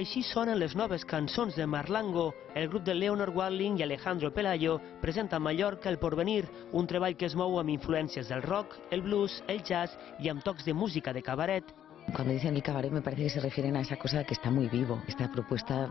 Així sonen les noves cançons de Marlango. El grup de Leonard Watling i Alejandro Pelayo presenta a Mallorca El Porvenir, un treball que es mou amb influències del rock, el blues, el jazz i amb tocs de música de cabaret. Cuando dicen el cabaret me parece que se refieren a esa cosa que está muy vivo. Esta propuesta,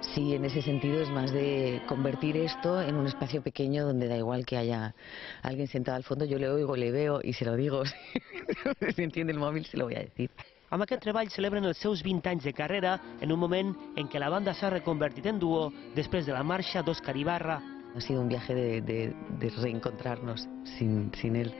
sí, en ese sentido es más de convertir esto en un espacio pequeño donde da igual que haya alguien sentado al fondo, yo le oigo, le veo y se lo digo. Si entiende el móvil se lo voy a decir. Amb aquest treball celebren els seus 20 anys de carrera en un moment en què la banda s'ha reconvertit en duo després de la marxa d'Òscar Ibarra. Ha sido un viaje de, de- de reencontrarnos sin, sin él.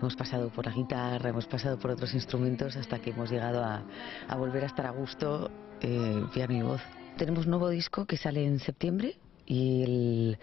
Hemos pasado por la guitarra, hemos pasado por otros instrumentos hasta que hemos llegado a, a volver a estar a gusto, eh, piano y voz. Tenemos nuevo disco que sale en septiembre y el,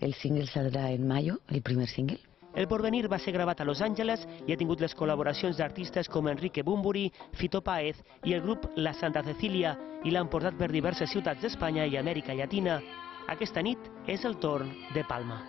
el single saldrá en mayo, el primer single. El Porvenir va ser gravat a Los Angeles i ha tingut les col·laboracions d'artistes com Enrique Bumburi, Fito Páez i el grup La Santa Cecília i l'han portat per diverses ciutats d'Espanya i Amèrica Llatina. Aquesta nit és el torn de Palma.